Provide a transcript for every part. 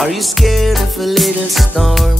Are you scared of a little storm?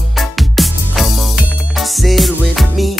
Come on, sail with me,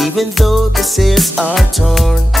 even though the sails are torn.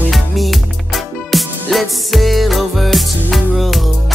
with me. Let's sail over to Rome.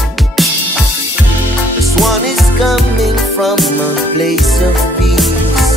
This one is coming from a place of peace.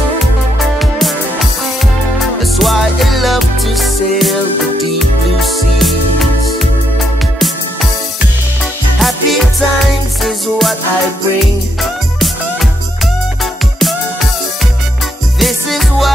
That's why I love to sail the deep blue seas. Happy times is what I bring. This is why.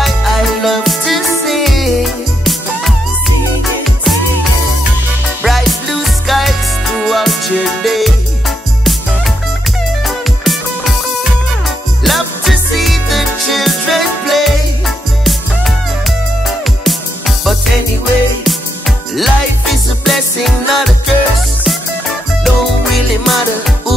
your day.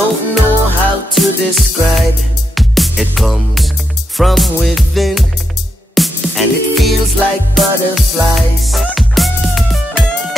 don't know how to describe. It comes from within, and it feels like butterflies.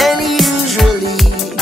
And usually,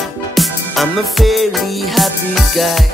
I'm a fairly happy guy.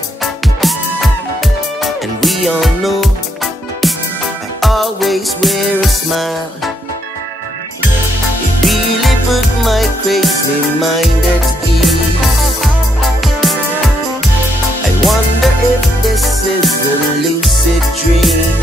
And we all know I always wear a smile. It really put my crazy mind at if this is a lucid dream.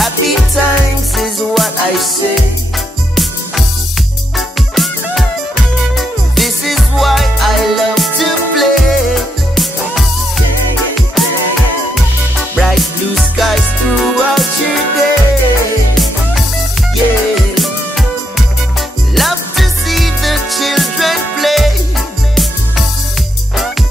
Happy times is what I say.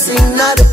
sing not a